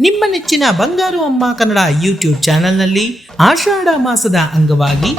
ನಿಮ್ಮ ನೆಚ್ಚಿನ ಬಂಗಾರು ಅಮ್ಮ ಕನ್ನಡ ಯೂಟ್ಯೂಬ್ ಚಾನೆಲ್ನಲ್ಲಿ ಆಷಾಢ ಮಾಸದ ಅಂಗವಾಗಿ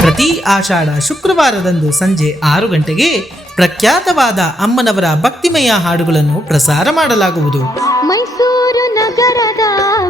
ಪ್ರತಿ ಆಷಾಢ ಶುಕ್ರವಾರದಂದು ಸಂಜೆ ಆರು ಗಂಟೆಗೆ ಪ್ರಖ್ಯಾತವಾದ ಅಮ್ಮನವರ ಭಕ್ತಿಮಯ ಹಾಡುಗಳನ್ನು ಪ್ರಸಾರ ಮಾಡಲಾಗುವುದು. ಮೈಸೂರು ನಗರದ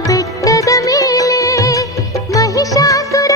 ಬೆಟ್ಟದ ಮೇಲೆ ಮಹಿಷಾಸುರ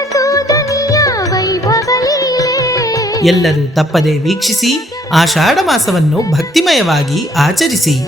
ಎಲ್ಲರೂ ತಪ್ಪದೆ ವೀಕ್ಷಿಸಿ ಆಷಾಢ ಮಾಸವನ್ನು ಭಕ್ತಿಮಯವಾಗಿ ಆಚರಿಸಿ.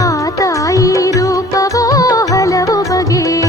ಆ ತಾಯಿ ರೂಪವೋ ಹಲವು ಬಗೆ.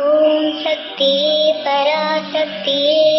ಓಂ ಶಕ್ತಿಯೇ ಪರಾಶಕ್ತಿಯೇ.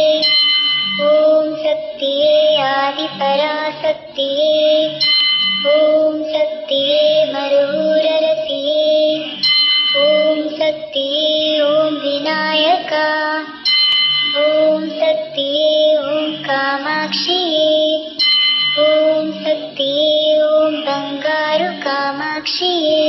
ಕಾಮಾಕ್ಷಿಯೇ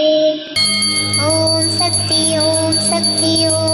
ಓಂ ಶಕ್ತಿ ಓಂ ಶಕ್ತಿ ಓಂ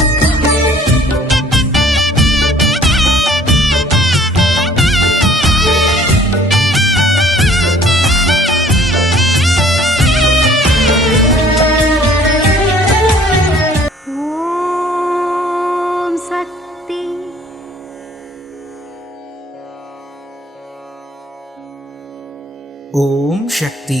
ಓಂ ಶಕ್ತಿ.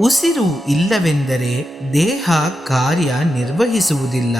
ಉಸಿರು ಇಲ್ಲವೆಂದರೆ ದೇಹ ಕಾರ್ಯ ನಿರ್ವಹಿಸುವುದಿಲ್ಲ.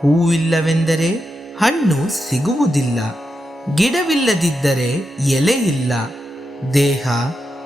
ಹೂವಿಲ್ಲವೆಂದರೆ ಹಣ್ಣು ಸಿಗುವುದಿಲ್ಲ. ಗಿಡವಿಲ್ಲದಿದ್ದರೆ ಎಲೆ ಇಲ್ಲ. ದೇಹ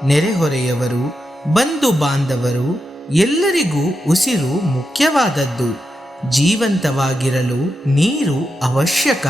ನೆರೆಹೊರೆಯವರು, ಬಂಧು ಬಾಂಧವರು, ಎಲ್ಲರಿಗೂ ಉಸಿರು ಮುಖ್ಯವಾದದ್ದು. ಜೀವಂತವಾಗಿರಲು ನೀರು ಅವಶ್ಯಕ.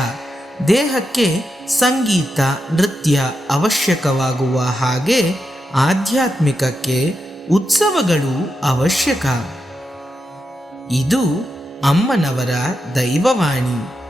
ದೇಹಕ್ಕೆ ಸಂಗೀತ, ನೃತ್ಯ ಅವಶ್ಯಕವಾಗುವ ಹಾಗೆ ಆಧ್ಯಾತ್ಮಿಕಕ್ಕೆ ಉತ್ಸವಗಳು ಅವಶ್ಯಕ. ಇದು ಅಮ್ಮನವರ ದೈವವಾಣಿ.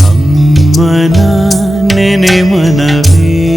ಅಮ್ಮನ ನೆನೆ ಮನವೇ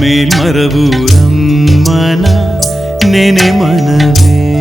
ಮೇಲ್ಮರಬೂರಮ್ಮನ ನೆನೆ ಮನವೇ.